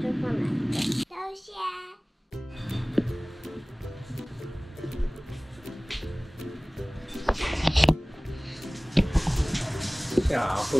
就放哪一个？豆虾。小虎，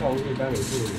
终于帮你处理。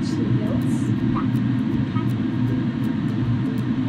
是由此打开。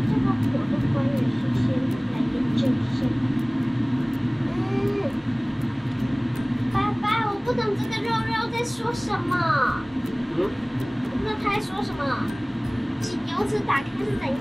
这个活动官员是先来研究一下。嗯，爸爸，我不懂这个肉肉在说什么。嗯，我不知道他在说什么。请由此打开是怎样？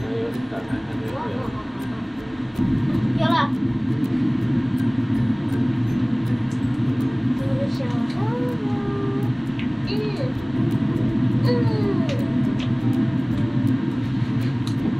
那又打开看这个。有了。这个小肉肉，嗯嗯，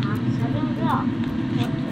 好，小肉肉，火腿，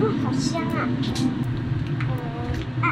嗯，好香啊。呃啊，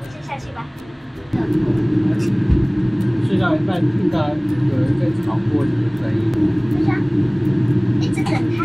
我先下去吧。睡到一半听到有人在炒锅子的声音，就这样，一直等他。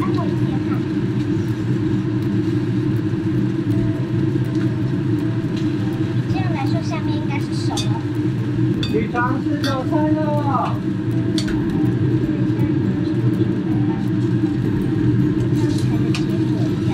按我一点哈。这样来说，下面应该是熟了。起床吃早餐了。刚才的结果一样。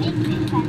哎，没翻了。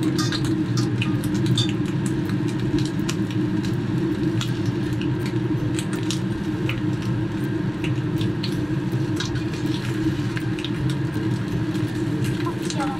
好香啊！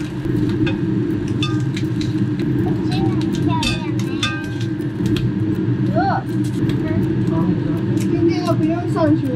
真的很漂亮呢。今天又不用上学，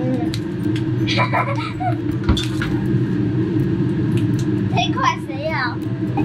这一块谁要？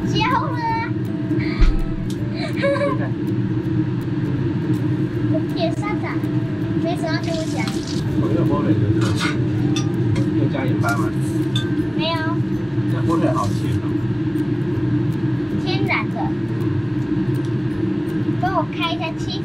交了。铁砂掌，没什么跟我讲。我有火腿就是，有加盐巴吗？没有，那火腿好咸哦。天然的。帮我开一下气。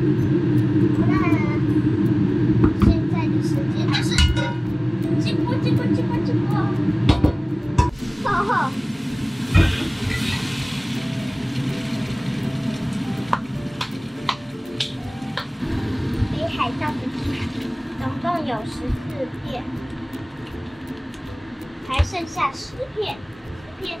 剩下十片，十片。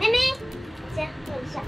妹妹，我先问一下。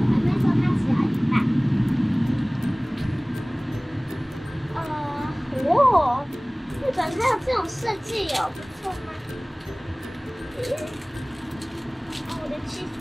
我还没说她只要一半。呃，哦，日本还有这种设计哦，不错吗？嗯哦，我的气丝。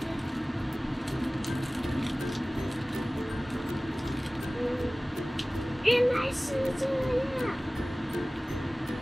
原来是这样。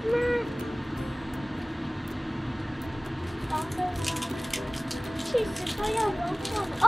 那，懂了。气死都要融化了哦！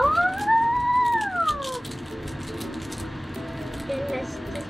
原来是这个。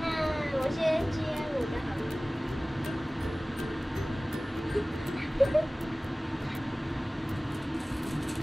那我先接我的好了。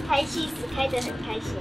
开气死，开得很开心。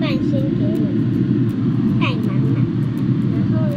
半先给你盖满满，然后呢，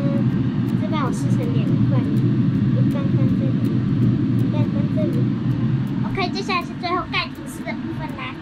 这半我撕成两半，一半放这里，一半放这里。OK，接下来是最后盖吐司的部分啦。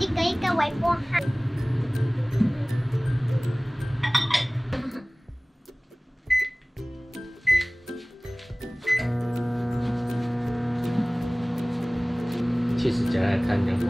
一个一个围波哈。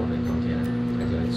没关系。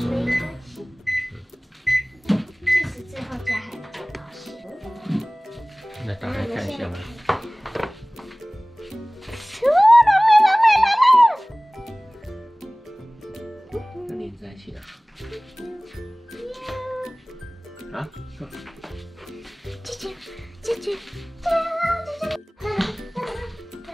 其实最后加。那打开看一下吧？出来了来了它连在一起的。啊？姐姐，姐姐，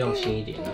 用心一点啊。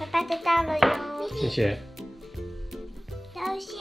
爸爸得到了哟，谢谢。留下。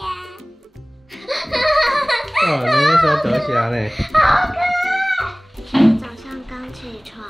哦，你那时候得虾呢？好可爱！早上刚起床，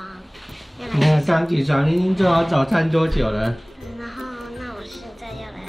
要你来看刚起床，你已经做好早餐多久了？嗯然后，那我现在要来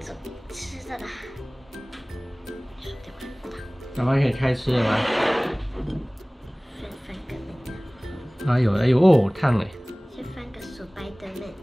做吃的啦。薯条很大，爸爸可以开吃了吗？先翻个面，哎呦哎呦哦，烫嘞！先翻个薯白的面。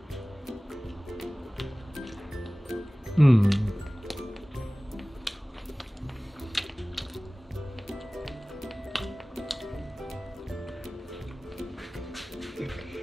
嗯，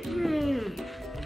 嗯，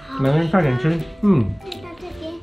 好妹妹快点吃。嗯，再到这边。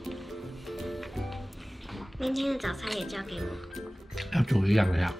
明天的早餐也交给我。要煮一样的呀。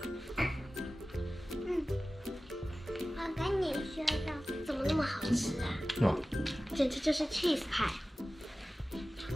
简直就是 cheese 派。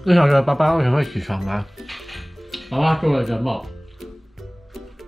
你晓得爸爸为什么会起床吗？爸爸做了一个梦，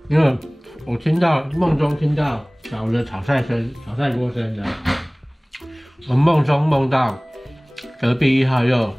因为我听到梦中听到小的炒菜声、炒菜锅声的。我梦中梦到隔壁一号又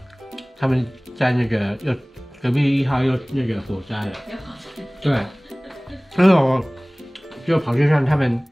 他们在那个又隔壁一号又那个火灾了。对，所以我就跑去看他们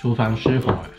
厨房失火了，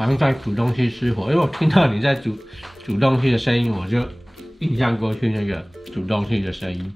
好像在煮东西失火。因为我听到你在煮煮东西的声音，我就印象过去那个煮东西的声音。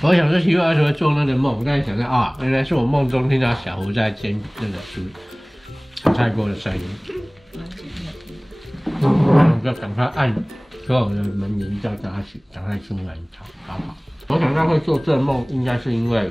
我想说奇怪，为什么做那个梦？但是想到啊，原来是我梦中听到小胡在煎那个煮炒菜锅的声音。我就赶快按所有的门铃叫叫他，赶快出门炒炒好。我想到会做这梦，应该是因为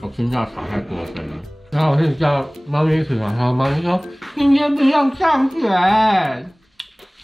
我听到炒菜锅的声音。然后我就叫猫咪起床，然后猫咪说今天不用上学，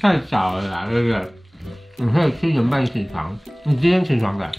太早了啦，对不对？你可以七点半起床，你今天起床的？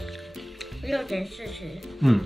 六点四十，嗯，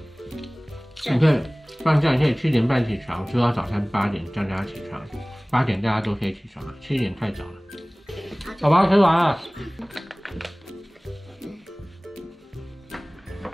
你可以放假，你可以七点半起床，吃到早餐八点叫大家起床，八点大家都可以起床了，七点太早了。宝宝吃完了，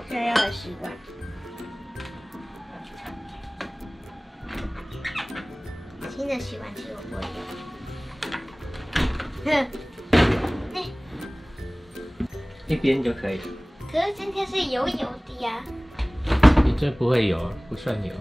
现在要的习惯。新的习惯其实我不会有。哼，一边就可以。可是今天是油油的呀。你这不会油，不算油，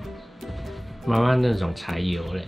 妈妈那种柴油嘞。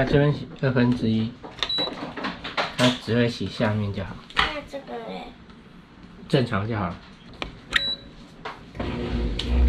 下这边洗二分之一，它只会洗下面就好，那这个嘞，正常就好了。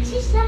洗手。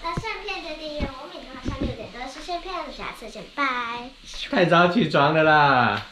那相片的订阅，我每天晚上六点多是相片，下次见，拜。太早起床了啦！